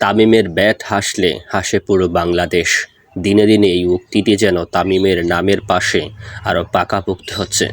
তামিমের ব্যাট হাসলে হাসে পুরো বাংলাদেশ। দিনে দিনে এই উক্তিটি যেন তামিমের নামের পাশে আরও পাকাপোক্ত হচ্ছে।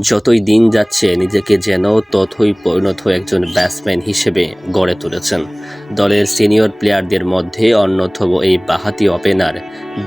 যতই দিন যাচ্ছে, নিজেকে যেন ততই পরিণত একজন ব্যাটসম্যান হিসেবে গড়ে তুলেছেন। দলের সিনিয়র প্লেয়ারদের মধ্যে অন্যতম এই বাহাতি ওপেনার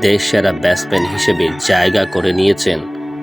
দেশ সেরা ব্যাটসম্যান হিসেবে জায়গা করে নিয়েছেন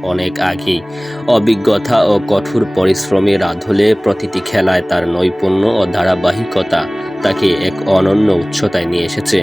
অনেক আগেই অভিজ্ঞতা ও কঠোর পরিশ্রমে আধলে প্রতিটি খেলায় তার নৈপুণ্য ও ধারাবাহিকতা তাকে এক অনন্য উচ্চতায় নিয়ে এসেছে।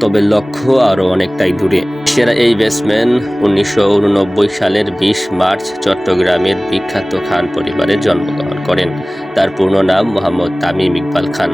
তবে লক্ষ্য আরও অনেকটাই দূরে। সেরা এই ব্যাটসম্যান উনিশশো উননব্বই সালের বিশ মার্চ চট্টগ্রামের বিখ্যাত খান পরিবারে জন্মগ্রহণ করেন। তার পূর্ণ নাম মোহাম্মদ তামিম ইকবাল খান।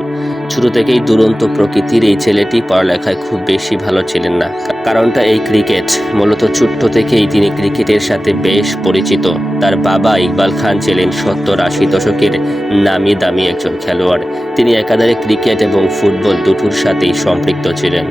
ছোট থেকেই দুরন্ত প্রকৃতির এই ছেলেটি পড়ালেখায় খুব বেশি ভালো ছিলেন না। কারণটা এই ক্রিকেট। মূলত ছোট্ট থেকেই তিনি ক্রিকেটের সাথে বেশ পরিচিত। তার বাবা ইকবাল খান ছিলেন সত্তর আশি দশকের নামি দামি একজন খেলোয়াড়। তিনি একাধারে ক্রিকেট এবং ফুটবল দুটোর সাথেই সম্পৃক্ত ছিলেন।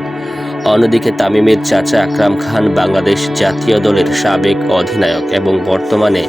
অন্যদিকে তামিমের চাচা আকরাম খান বাংলাদেশ জাতীয় দলের সাবেক অধিনায়ক এবং বর্তমানে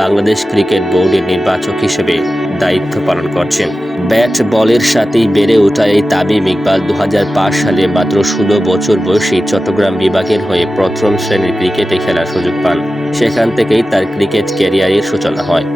বাংলাদেশ ক্রিকেট বোর্ডের নির্বাচক হিসেবে দায়িত্ব পালন করছেন। ব্যাট বলের সাথেই বেড়ে ওঠা এই তামিম ইকবাল দুহাজার পাঁচ সালে মাত্র ষোলো বছর বয়সী চট্টগ্রাম বিভাগের হয়ে প্রথম শ্রেণির ক্রিকেটে খেলার সুযোগ পান। সেখান থেকেই তার ক্রিকেট ক্যারিয়ারের সূচনা হয়।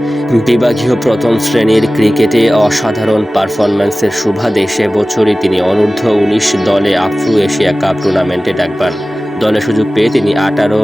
বিভাগীয় প্রথম শ্রেণির ক্রিকেটে অসাধারণ পারফরম্যান্সের সুবাদে সে বছরই তিনি অনূর্ধ্ব উনিশ দলে আফ্রো এশিয়া কাপ টুর্নামেন্টে ডাক পান। দলে সুযোগ পেয়ে তিনি আঠারো,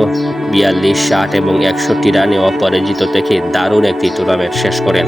বিয়াল্লিশ, ষাট এবং একষট্টি রানে অপরাজিত থেকে দারুণ একটি টুর্নামেন্ট শেষ করেন।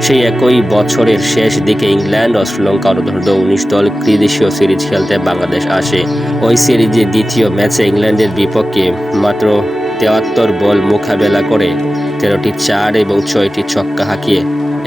সেই একই বছরের শেষ দিকে ইংল্যান্ড ও শ্রীলঙ্কা অনূর্ধ্ব উনিশ দল ত্রিদেশীয় সিরিজ খেলতে বাংলাদেশ আসে। ওই সিরিজে দ্বিতীয় ম্যাচে ইংল্যান্ডের বিপক্ষে মাত্র তেয়াত্তর বল মোকাবেলা করে তেরোটি চার এবং ছয়টি ছক্কা হাঁকিয়ে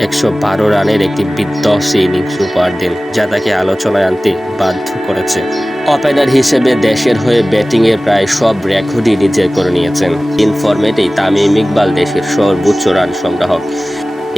একশো বারো রানের একটি বিধ্বংসী ইনিংস উপহার দেন যা তাকে আলোচনায় আনতে বাধ্য করেছে। ওপেনার হিসেবে দেশের হয়ে ব্যাটিংয়ের প্রায় সব রেকর্ডই নিজের করে নিয়েছেন। তিন তামিম ইকবাল দেশের সর্বোচ্চ রান সংগ্রাহক।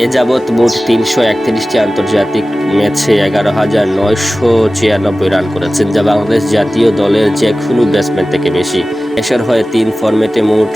এ যাবৎ মোট তিনশো একত্রিশটি আন্তর্জাতিক ম্যাচে এগারো হাজার নয়শো ছিয়ানব্বই রান করেছেন, যা বাংলাদেশ জাতীয় দলের যে কোনো ব্যাটসম্যান থেকে বেশি। দেশের হয়ে তিন ফরম্যাটে মোট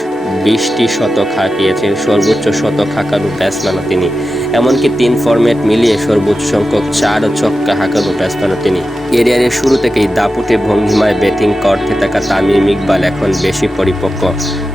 বিশটি শতক হাঁকিয়েছেন। সর্বোচ্চ শতক হাঁকানো ব্যাটসম্যানও তিনি। এমনকি তিন ফরম্যাট মিলিয়ে সর্বোচ্চ সংখ্যক চার ছক্কা হাঁকানো ব্যাটসম্যানও তিনি। ক্যারিয়ারের শুরু থেকেই দাপুটে ভঙ্গিমায় ব্যাটিং করতে থাকা তামিম ইকবাল এখন বেশি পরিপক্ক।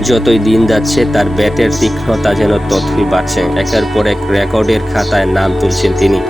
যতই দিন যাচ্ছে, তার ব্যাটের তীক্ষ্ণতা যেন ততই বাড়ছে। একের পর এক রেকর্ডের খাতায় নাম তুলছেন তিনি।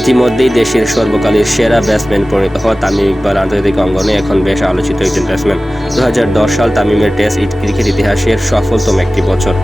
ইতিমধ্যেই দেশের সর্বকালের সেরা ব্যাটসম্যান পরিণত হওয়া তামিম ইকবাল আন্তর্জাতিক অঙ্গনে এখন বেশ আলোচিত একজন ব্যাটসম্যান। দু হাজার দশ সাল তামিমের টেস্ট ক্রিকেট ইতিহাসের সফলতম একটি বছর।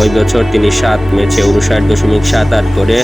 ওই বছর তিনি সাত ম্যাচে উনষাট দশমিক সাত আট করে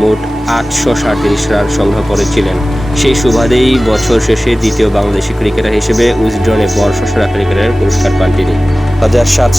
মোট আটশো সাঁত্রিশ রান সংগ্রহ করেছিলেন। সেই সুবাদেই বছর শেষে দ্বিতীয় বাংলাদেশি ক্রিকেটার হিসেবে উইজডনে বর্ষসেরা ক্রিকেটারের পুরস্কার পান তিনি।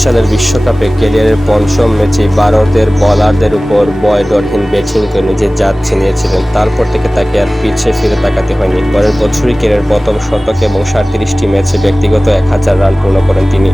সালের বিশ্বকাপে ক্যারিয়ারের পঞ্চম ম্যাচে ভারতের বলারদের উপর বয়ডরহীন ব্যাটিং করে নিজের জাত ছিনিয়েছিলেন। তারপর থেকে তাকে আর পিছিয়ে ফিরে তাকাতে হয়নি। পরের বছরই ক্যারিয়ার প্রথম শতক এবং সাঁত্রিশটি ম্যাচে ব্যক্তিগত এক হাজার রান পূর্ণ করেন তিনি।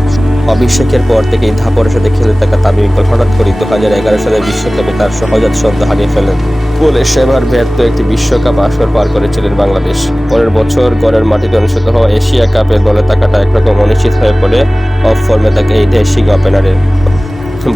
অভিষেকের পর থেকেই ধাপরের সাথে খেলে থাকা তামিম ইকবাল হঠাৎ করে দু হাজার এগারো সালের বিশ্বকাপে তার সহজাত শব্দ হারিয়ে ফেলেন। বলে সেবার ব্যর্থ একটি বিশ্বকাপ আসর পার করেছিলেন বাংলাদেশ। পরের বছর গড়ের মাটিতে অনুষ্ঠিত হওয়া এশিয়া কাপে দলে থাকাটা একরকম অনিশ্চিত হয়ে পড়ে অফ ফর্মে থাকে এই দেশি ওপেনারের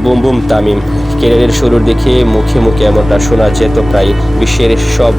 বুম বুম তামিম ক্যারিয়ারের শুরুর দিকে মুখে মুখে এমনটা শোনা যেত প্রায় বিশ্বের সব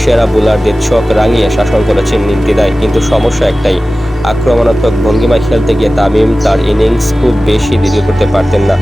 সেরা বোলারদের চোখ রাঙিয়ে শাসন করেছেন নির্দ্বিধায়। কিন্তু সমস্যা একটাই, আক্রমণাত্মক ভঙ্গিমায় খেলতে গিয়ে তামিম তার ইনিংস খুব বেশি দীর্ঘ করতে পারতেন না।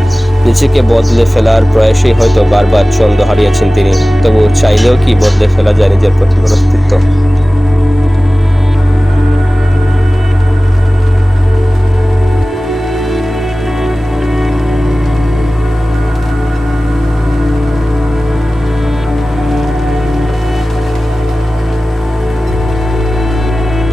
নিজেকে বদলে ফেলার প্রয়াসেই হয়তো বারবার ছন্দ হারিয়েছেন তিনি, তবু চাইলেও কি বদলে ফেলা যায় নিজের প্রতিভার অস্তিত্ব